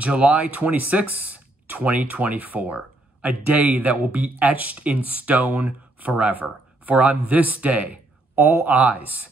July 26, 2024, a day that will be etched in stone forever. For on this day, all eyes,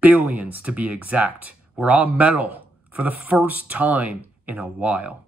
billions to be exact, were on metal for the first time in a while.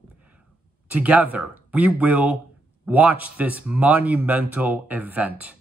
Together, we will watch this monumental event,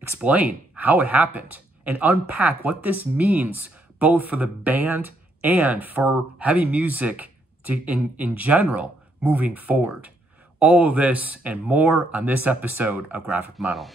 explain how it happened, and unpack what this means both for the band and for heavy music to, in, in general moving forward. All of this and more on this episode of Grafikmetal.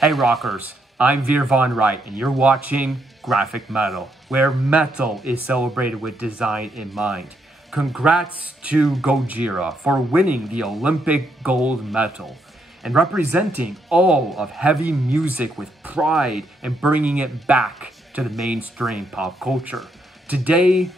Hey rockers, I'm Veer Von Wright and you're watching Grafikmetal, where metal is celebrated with design in mind. Congrats to Gojira for winning the Olympic gold medal and representing all of heavy music with pride and bringing it back to the mainstream pop culture. Today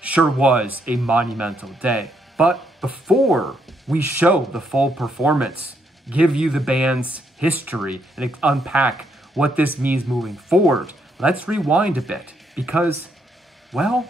sure was a monumental day, but before we show the full performance, give you the band's history and unpack what this means moving forward, let's rewind a bit because, well,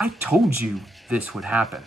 I told you this would happen.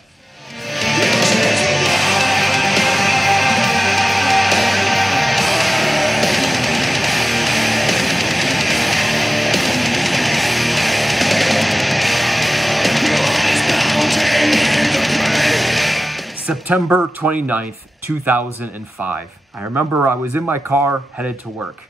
September 29th, 2005. I remember I was in my car headed to work.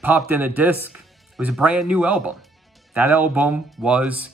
Popped in a disc. It was a brand new album. That album was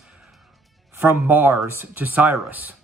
From Mars to Sirius.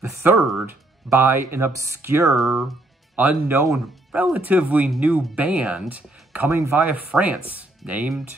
The third by an obscure, unknown, relatively new band coming via France named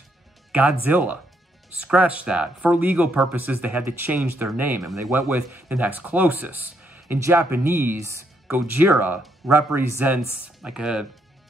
Godzilla. Scratch that. For legal purposes, they had to change their name and they went with the next closest. In Japanese, Gojira represents like a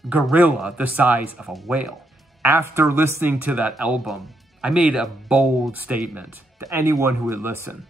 gorilla the size of a whale. After listening to that album, I made a bold statement to anyone who would listen.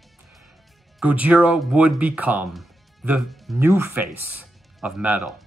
Gojira would become the new face of metal.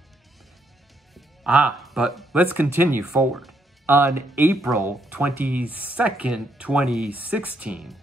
Ah, but let's continue forward. On April 22nd, 2016,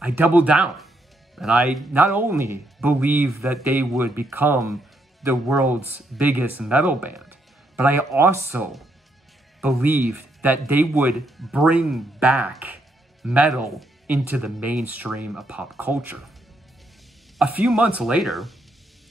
I doubled down and I not only believe that they would become the world's biggest metal band, but I also believed that they would bring back metal into the mainstream of pop culture. A few months later,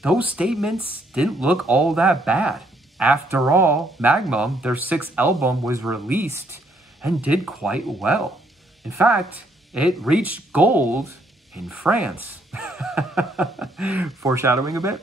those statements didn't look all that bad. After all, Magma, their sixth album, was released and did quite well. In fact, it reached gold in France. Foreshadowing a bit?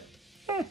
Eh.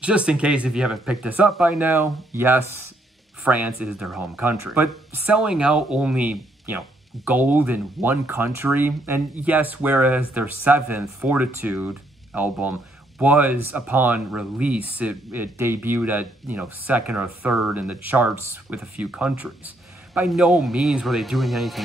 Just in case if you haven't picked this up by now, yes, France is their home country. But selling out only, you know, gold in one country, and yes, whereas their seventh Fortitude album was upon release, it, it debuted at, you know, second or third in the charts with a few countries. By no means were they doing anything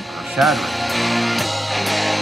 earth-shattering.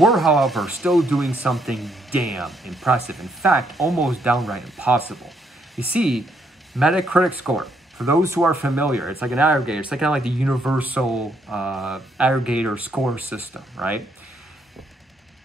Were, however, still doing something damn impressive. In fact, almost downright impossible. You see, Metacritic score, for those who are familiar, it's like an aggregator. It's like kind of like the universal uh, aggregator score system, right?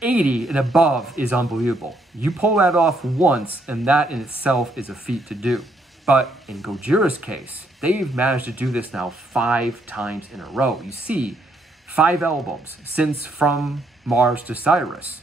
80 and above is unbelievable. You pull that off once, and that in itself is a feat to do. But in Gojira's case, they've managed to do this now five times in a row. You see, five albums since From Mars to Sirius.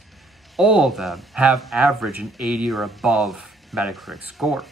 All of them have average an 80 or above Metacritic score.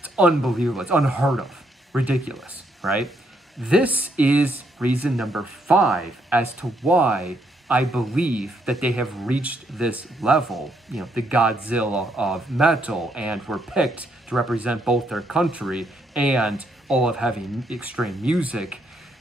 It's unbelievable. It's unheard of. Ridiculous, right? This is reason number five as to why I believe that they have reached this level, you know, the Godzilla of metal, and were picked to represent both their country and all of heavy extreme music,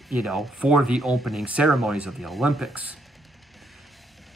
you know, for the opening ceremonies of the Olympics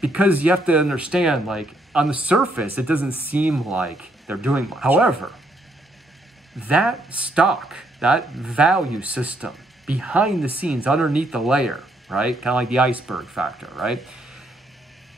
because you have to understand, like, on the surface, it doesn't seem like they're doing much. However, that stock, that value system behind the scenes, underneath the layer, right? Kind of like the iceberg factor, right?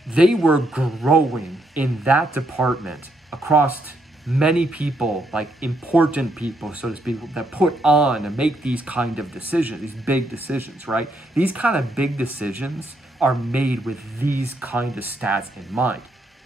They were growing in that department across many people, like important people, so to speak, that put on and make these kind of decisions, these big decisions, right? These kind of big decisions are made with these kind of stats in mind.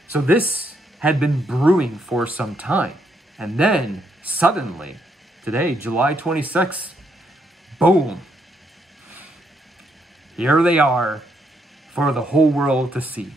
So this had been brewing for some time. And then suddenly, today, July 26th, boom, here they are for the whole world to see.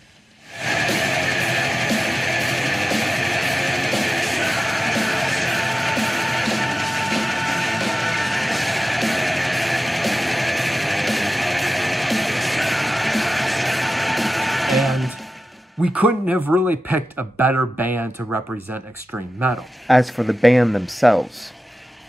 We couldn't have really picked a better band to represent extreme metal. As for the band themselves,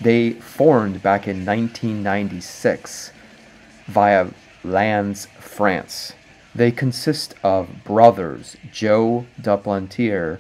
they formed back in 1996 via Landes, France. They consist of brothers Joe Duplantier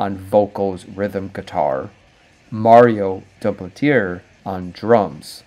on vocals, rhythm guitar, Mario Duplantier on drums,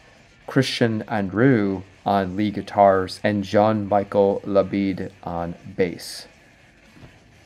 Christian Andreu on lead guitars, and Jean-Michel Labadie on bass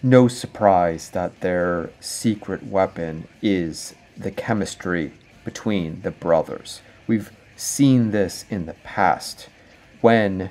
no surprise that their secret weapon is the chemistry between the brothers. We've seen this in the past when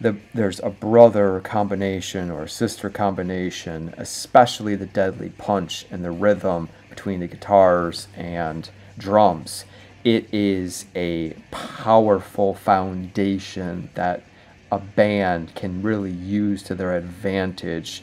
the, there's a brother combination or sister combination, especially the deadly punch and the rhythm between the guitars and drums. It is a powerful foundation that a band can really use to their advantage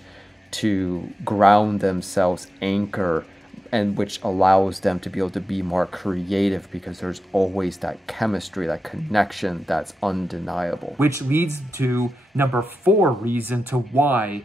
to ground themselves, anchor, and which allows them to be able to be more creative because there's always that chemistry, that connection that's undeniable. Which leads to number four reason to why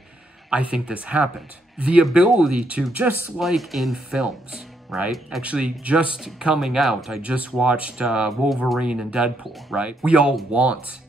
I think this happened. The ability to, just like in films, right? Actually, just coming out, I just watched uh, Wolverine and Deadpool, right? We all want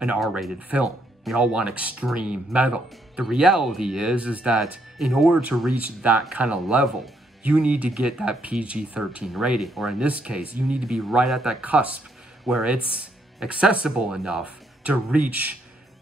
an R-rated film. We all want extreme metal. The reality is, is that in order to reach that kind of level, you need to get that PG-13 rating, or in this case, you need to be right at that cusp where it's accessible enough to reach,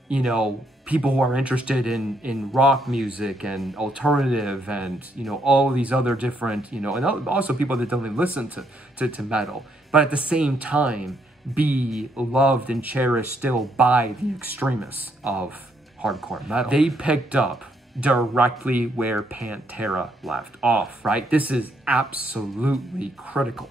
you know, people who are interested in, in rock music and alternative and, you know, all these other different, you know, and also people that don't even listen to, to, to metal. But at the same time, be loved and cherished still by the extremists of hardcore metal. They picked up directly where Pantera left off, right? This is absolutely critical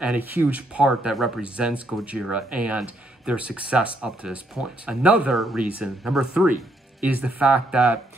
and a huge part that represents Gojira and their success up to this point. Another reason, number three, is the fact that,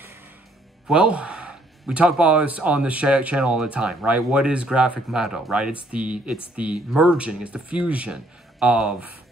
well, we talk about this on the channel all the time, right? What is graphic metal, right? It's the it's the merging, it's the fusion of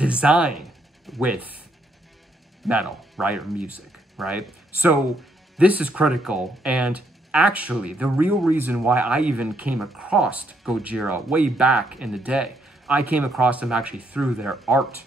design with metal, right? Or music, right? So this is critical. And actually, the real reason why I even came across Gojira way back in the day, I came across them actually through their art.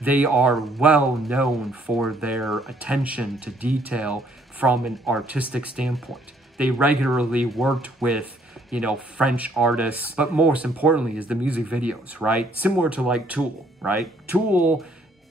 They are well known for their attention to detail from an artistic standpoint. They regularly worked with you know, French artists, but most importantly is the music videos, right? Similar to like Tool, right? Tool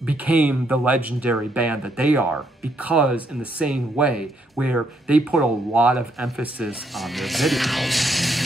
became the legendary band that they are because in the same way where they put a lot of emphasis on their videos.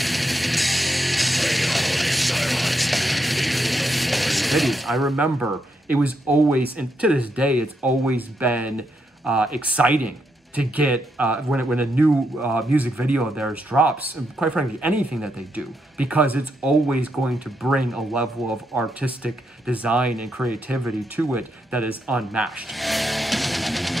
I remember it was always, and to this day, it's always been uh, exciting to get uh, when, it, when a new uh, music video of theirs drops, and quite frankly, anything that they do, because it's always going to bring a level of artistic design and creativity to it that is unmatched.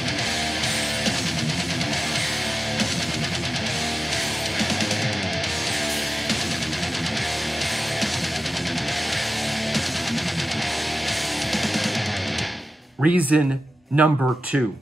Reason number two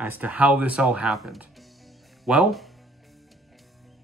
as to how this all happened. Well,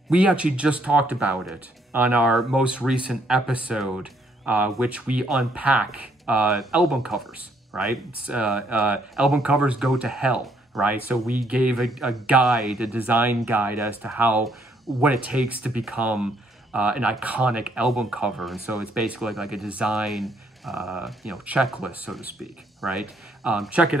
we actually just talked about it on our most recent episode, uh, which we unpack uh, album covers, right? Uh, uh, album covers go to hell, right? So we gave a, a, guide, a design guide as to how, what it takes to become uh, an iconic album cover. And so it's basically like, like a design, uh, you know, checklist, so to speak, right? Um, check it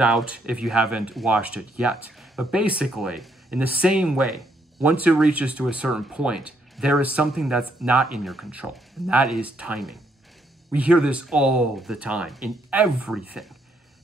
out if you haven't watched it yet. But basically, in the same way, once it reaches to a certain point, there is something that's not in your control, and that is timing. We hear this all the time in everything.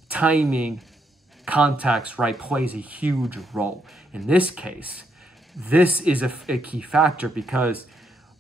Timing, context, right, plays a huge role. In this case, this is a, a key factor because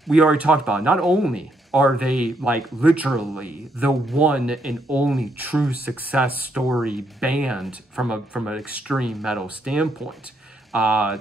we already talked about not only are they like literally the one and only true success story band from a from an extreme metal standpoint uh,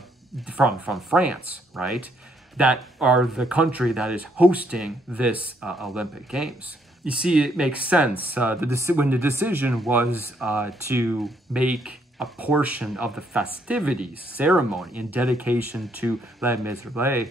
from from France, right? That are the country that is hosting this uh, Olympic Games. You see, it makes sense. Uh, the when the decision was uh, to make a portion of the festivities ceremony in dedication to Les Miserables,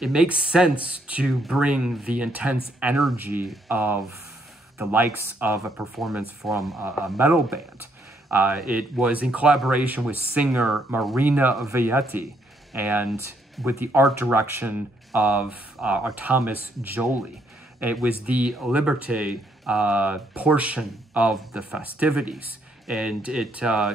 it makes sense to bring the intense energy of the likes of a performance from a, a metal band. Uh, it was in collaboration with singer Marina Viotti and with the art direction of uh, Thomas Jolly. It was the Liberté uh, portion of the festivities and it uh,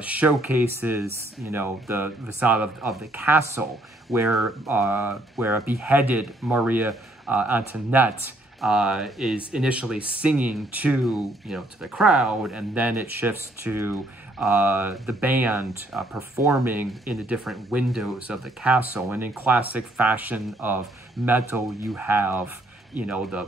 showcases, you know, the facade of, of the castle where uh, where a beheaded Maria uh, Antoinette uh, is initially singing to you know to the crowd, and then it shifts to uh, the band performing in the different windows of the castle. And in classic fashion of metal, you have you know, the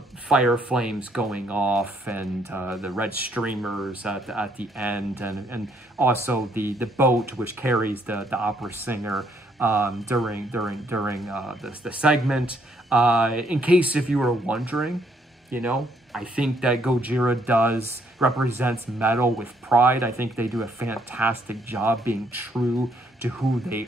fire flames going off and uh, the red streamers at the, at the end and, and also the, the boat which carries the, the opera singer um, during, during, during uh, the, the segment. Uh, in case if you were wondering, you know, I think that Gojira does represents metal with pride. I think they do a fantastic job being true to who they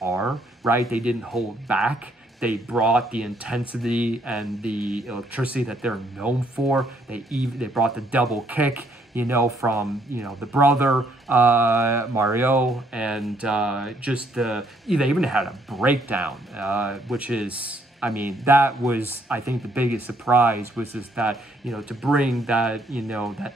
are, right? They didn't hold back. They brought the intensity and the electricity that they're known for. They even they brought the double kick, you know, from you know the brother uh, Mario, and uh, just the they even had a breakdown, uh, which is I mean, that was, I think, the biggest surprise was just that, you know, to bring that, you know, that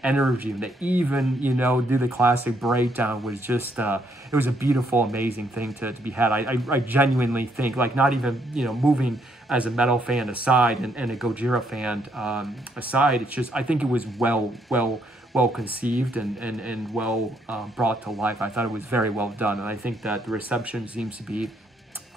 energy and that even, you know, do the classic breakdown was just, uh, it was a beautiful, amazing thing to, to be had. I, I, I genuinely think, like, not even, you know, moving as a metal fan aside and, and a Gojira fan um, aside, it's just, I think it was well, well, well conceived and, and, and well um, brought to life. I thought it was very well done. And I think that the reception seems to be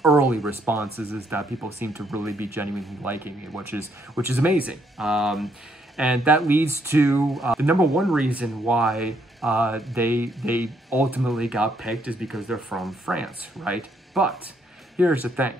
early responses is that people seem to really be genuinely liking it, which is which is amazing. Um, and that leads to uh, the number one reason why uh, they they ultimately got picked is because they're from France, right? But here's the thing,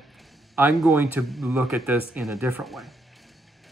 I'm going to look at this in a different way.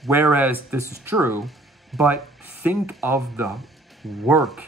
Whereas this is true, but think of the work,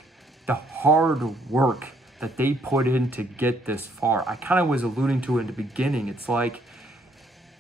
the hard work that they put in to get this far. I kind of was alluding to it in the beginning. It's like,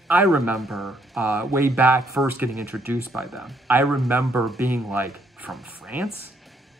I remember uh, way back first getting introduced by them. I remember being like, from France?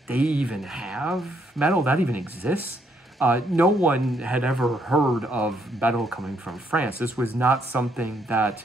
They even have metal? That even exists? Uh, no one had ever heard of metal coming from France. This was not something that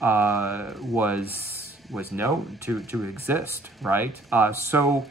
uh, was was known to to exist, right? Uh, so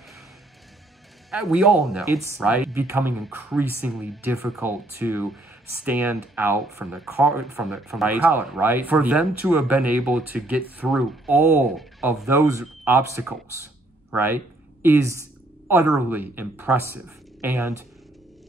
we all know it's right becoming increasingly difficult to stand out from the car from the from the crowd, right? For them to have been able to get through all of those obstacles, right, is utterly impressive, and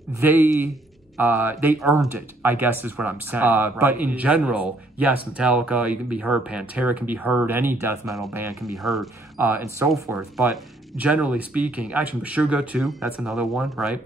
they uh, they earned it, I guess is what I'm saying. Uh, right. But in general, yes, Metallica, you can be heard, Pantera can be heard, any death metal band can be heard, uh, and so forth. But generally speaking, actually Meshuggah too, that's another one, right?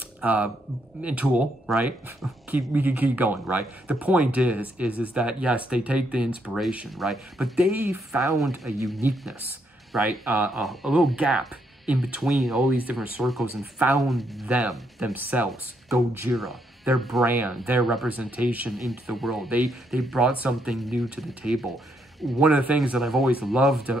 Uh, and Tool, right? keep we can keep going, right? The point is, is is that yes, they take the inspiration, right? But they found a uniqueness, right? Uh, a, a little gap in between all these different circles and found them themselves, Gojira, their brand, their representation into the world. They they brought something new to the table one of the things that I've always loved uh,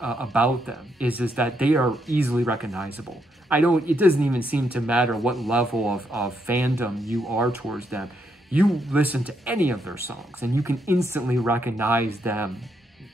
about them is is that they are easily recognizable. I don't. It doesn't even seem to matter what level of, of fandom you are towards them. You listen to any of their songs and you can instantly recognize them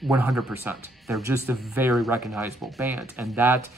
100%. They're just a very recognizable band, and that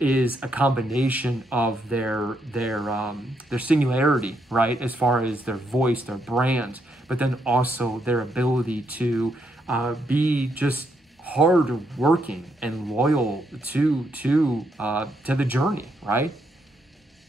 is a combination of their their um, their singularity, right, as far as their voice, their brand, but then also their ability to uh, be just hard working and loyal to to uh, to the journey, right?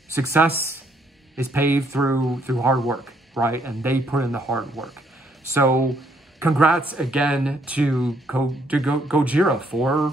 Success is paved through through hard work, right? And they put in the hard work. So congrats again to to Go, Gojira for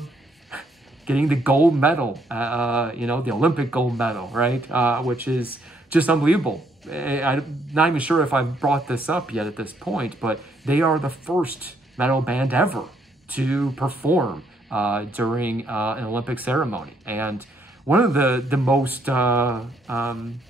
getting the gold medal, uh, you know, the Olympic gold medal, right? Uh, which is just unbelievable. I'm not even sure if I've brought this up yet at this point, but they are the first metal band ever to perform uh, during uh, an Olympic ceremony. And one of the, the most uh, um,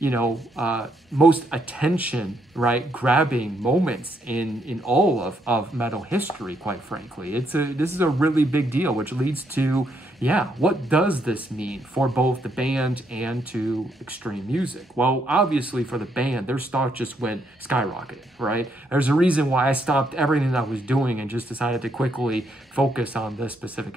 you know, uh, most attention, right, grabbing moments in in all of, of metal history, quite frankly. It's a this is a really big deal, which leads to, yeah, what does this mean for both the band and to extreme music? Well, obviously for the band, their stock just went skyrocketing, right? There's a reason why I stopped everything I was doing and just decided to quickly focus on this specific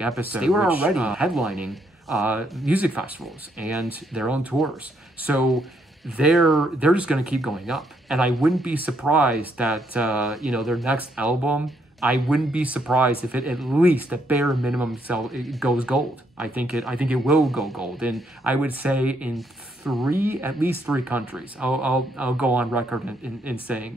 episode. They were which, already uh, headlining uh, music festivals and their own tours. So they're they're just going to keep going up. And I wouldn't be surprised that uh, you know their next album. I wouldn't be surprised if it at least a bare minimum sell it goes gold. I think it I think it will go gold, and I would say in three at least three countries. I'll I'll, I'll go on record in, in, in saying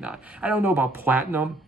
that. I don't know about platinum.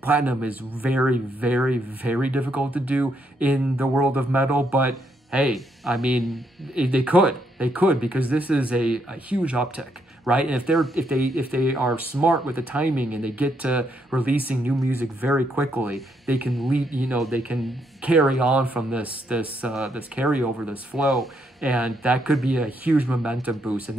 Platinum is very very very difficult to do in the world of metal, but hey, I mean, they could, they could, because this is a, a huge uptick, right? And if they're if they if they are smart with the timing and they get to releasing new music very quickly, they can lead, you know, they can carry on from this this uh, this carryover, this flow, and that could be a huge momentum boost. And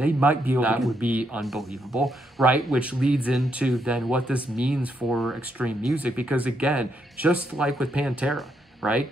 they might be able. That would be unbelievable, right? Which leads into then what this means for extreme music, because again, just like with Pantera, right?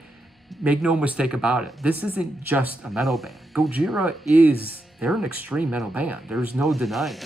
Make no mistake about it, this isn't just a metal band. Gojira is, they're an extreme metal band. There's no denying.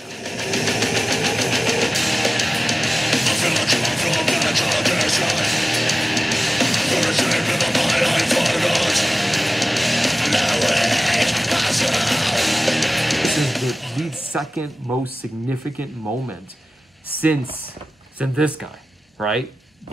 This is the, the second most significant moment since since this guy, right?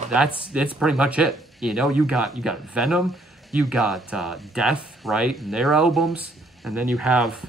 That's that's pretty much it. You know, you got you got Venom, you got uh, Death, right, and their albums, and then you have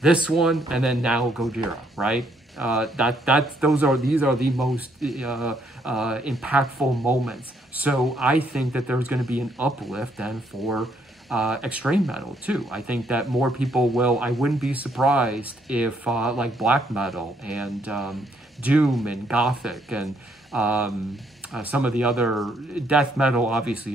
this one, and then now Gojira, right? Uh, that that those are these are the most uh, uh, impactful moments. So I think that there's going to be an uplift then for uh, extreme metal too. I think that more people will. I wouldn't be surprised if uh, like black metal and um, doom and gothic and um, uh, some of the other death metal, obviously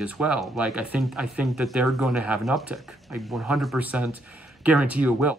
as well. Like I think I think that they're going to have an uptick. I 100% guarantee you will.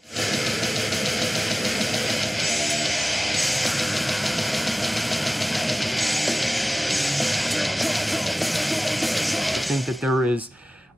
I think that there is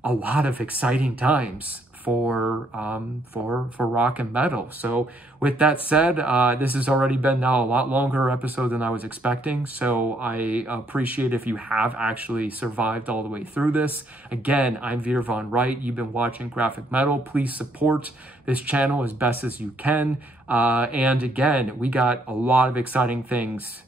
a lot of exciting times for um, for for rock and metal. So with that said, uh, this has already been now a lot longer episode than I was expecting. So I appreciate if you have actually survived all the way through this. Again, I'm Veer Von Wright. You've been watching Grafikmetal. Please support this channel as best as you can. Uh, and again, we got a lot of exciting things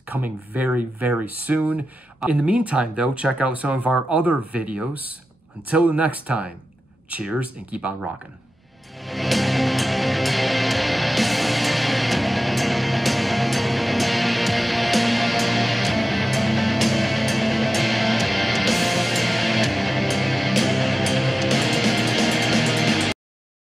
coming very, very soon. Uh, in the meantime, though, check out some of our other videos. Until the next time, Cheers and keep on rocking.